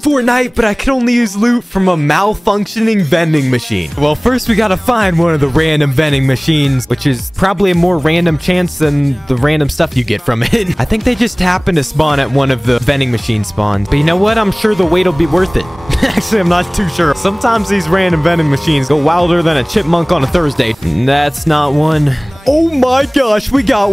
Fortnite, but I can only use loot from a malfunctioning vending machine. Well, first we gotta find one of the random vending machines, which is probably a more random chance than the random stuff you get from it. I think they just happen to spawn at one of the vending machine spawns. But you know what? I'm sure the wait will be worth it. Actually, I'm not too sure. Sometimes these random vending machines go wilder than a chipmunk on a Thursday. That's not one. Oh my gosh, we got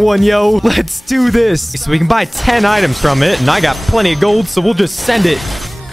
one, yo. Let's do this. So we can buy 10 items from it, and I got plenty of gold, so we'll just send it.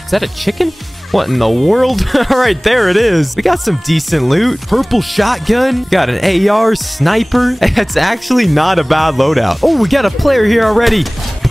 Is that a chicken? What in the world? All right, there it is. We got some decent loot. Purple shotgun. Got an AR sniper. That's actually not a bad loadout. Oh, we got a player here already.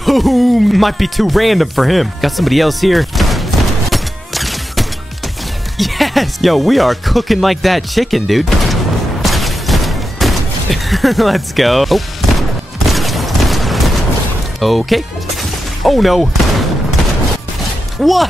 Boom. Might be too random for him. Got somebody else here. Yes. Yo, we are cooking like that chicken, dude. Let's go. Oh. Okay. Oh, no. What?